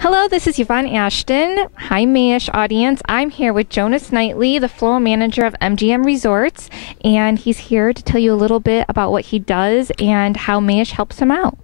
Hello, this is Yvonne Ashton. Hi, Mayesh audience. I'm here with Jonahs Kneitly, the floral manager of MGM Resorts, and he's here to tell you a little bit about what he does and how Mayesh helps him out.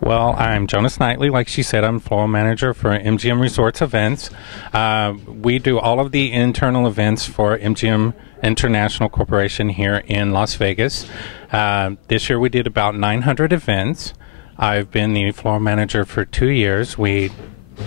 Well, I'm Jonahs Kneitly. Like she said, I'm floral manager for MGM Resorts events. Uh, we do all of the internal events for MGM International Corporation here in Las Vegas. Uh, this year we did about 900 events. I've been the floor manager for two years. We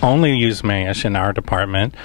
only use Mayesh in our department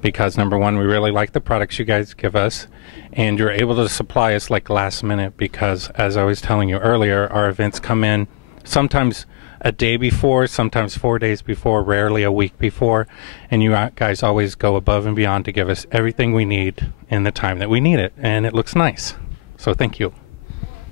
because number one, we really like the products you guys give us, and you're able to supply us like last minute because, as I was telling you earlier, our events come in sometimes a day before, sometimes four days before, rarely a week before, and you guys always go above and beyond to give us everything we need in the time that we need it, and it looks nice. So thank you.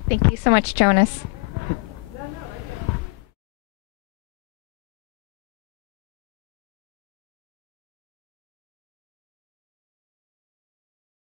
Thank you so much, Jonahs.